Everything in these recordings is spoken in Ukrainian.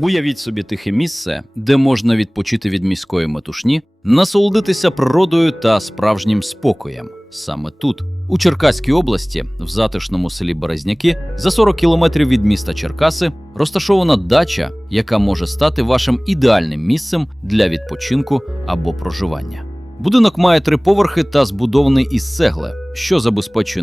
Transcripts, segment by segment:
Уявіть собі тихе місце, де можна відпочити від міської метушні, насолодитися природою та справжнім спокоєм. Саме тут, у Черкаській області, в затишному селі Березняки, за 40 кілометрів від міста Черкаси, розташована дача, яка може стати вашим ідеальним місцем для відпочинку або проживання. Будинок має три поверхи та збудований із цегли, що забезпечує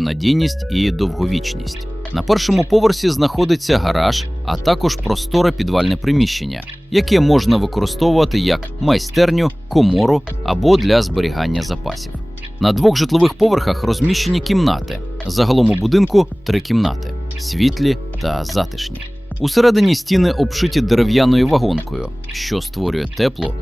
надійність і довговічність. На першому поверсі знаходиться гараж, а також просторе підвальне приміщення, яке можна використовувати як майстерню, комору або для зберігання запасів. На двох житлових поверхах розміщені кімнати. Загалом у будинку три кімнати світлі та затишні. Усередині стіни обшиті дерев'яною вагонкою, що створює теплу,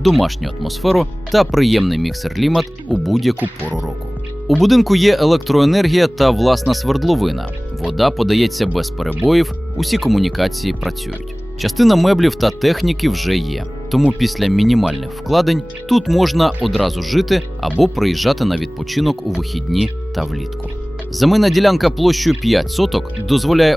домашню атмосферу та приємний міксер-клімат у будь-яку пору року. У будинку є електроенергія та власна свердловина. Вода подається без перебоїв, усі комунікації працюють. Частина меблів та техніки вже є, тому після мінімальних вкладень тут можна одразу жити або приїжджати на відпочинок у вихідні та влітку. Земельна ділянка площею 5 соток дозволяє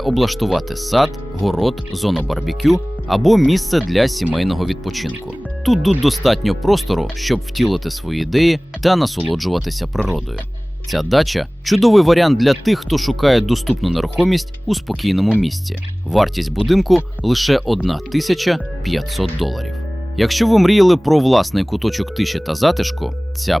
облаштувати сад, город, зону барбекю або місце для сімейного відпочинку. Тут тут достатньо простору, щоб втілити свої ідеї та насолоджуватися природою. Ця дача чудовий варіант для тих, хто шукає доступну нерухомість у спокійному місці. Вартість будинку лише 1500 доларів. Якщо ви мріяли про власний куточок тиші та затишку, ця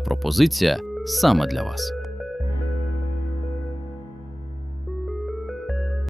пропозиція саме для вас.